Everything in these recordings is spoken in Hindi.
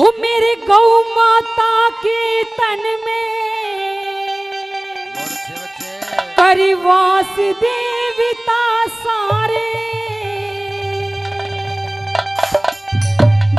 हो मेरे गौ माता के तन में। परिवास देवता सारे।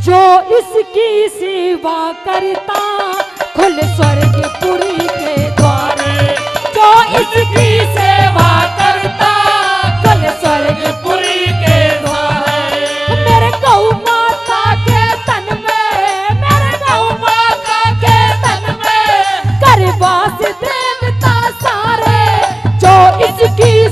जो इसकी सेवा करता, खुल स्वर्ग पुरी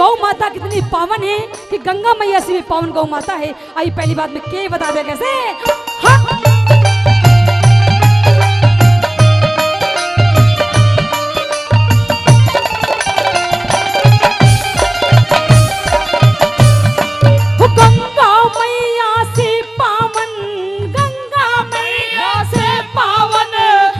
गौ माता कितनी पावन है कि गंगा मैया से भी पावन गौ माता है। आई पहली बात में के बता दे कैसे?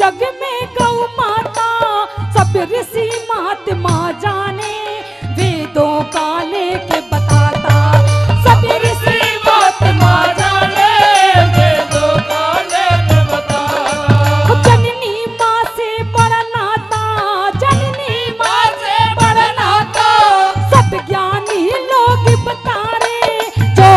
जग में गौ माता। सब ऋषि महात्मा जाने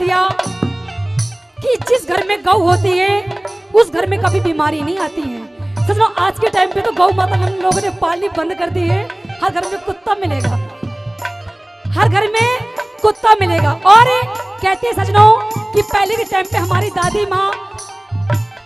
दिया कि जिस घर में गौ होती है, उस घर में कभी बीमारी नहीं आती है। सजनों आज के टाइम पे तो गौ माता हम लोगों ने पालनी बंद कर दी है। हर घर में कुत्ता मिलेगा। हर घर में कुत्ता मिलेगा। और कहते हैं सजनों कि पहले के टाइम पे हमारी दादी माँ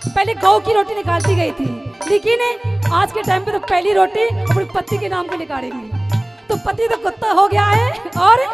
पहले गौ की रोटी निकालती गई थी। लेकिन आज के टाइम पे तो पहली रोटी अपने पति के नाम पे निकालेंगे तो पति तो कुत्ता हो गया है। और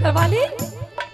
घरवाली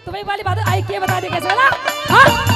तुम्हें वाली बात आई के बता दे कैसे वाला हाँ?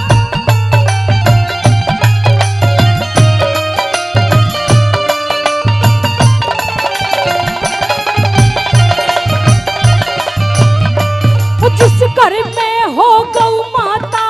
घर में हो गौ माता,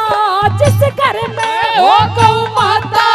जिस घर में हो गौ माता,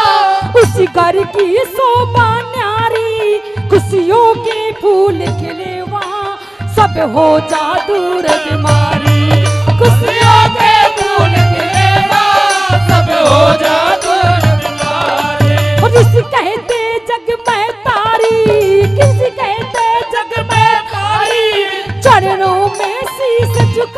उसी घर की शोभा न्यारी, खुशियों के फूल खिले वहाँ, सब हो जा दूर बीमारी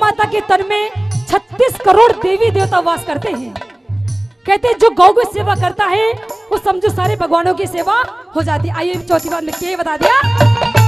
माता के तन में 36 करोड़ देवी देवता वास करते हैं। कहते हैं, जो गौ की सेवा करता है, वो समझो सारे भगवानों की सेवा हो जाती आइए चौथी बात में क्या बता दिया।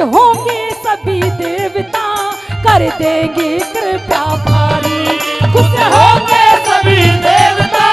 होंगे सभी देवता, कर देंगे कृपा भारी। खुश होंगे सभी देवता,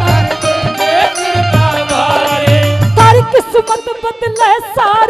कर देंगे कृपा भारी। कर किस्मत बदले सारी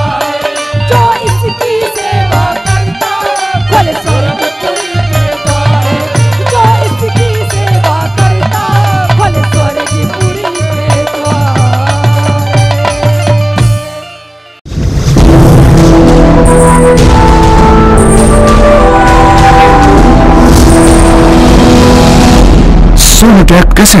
सोनोटेक कैसेट?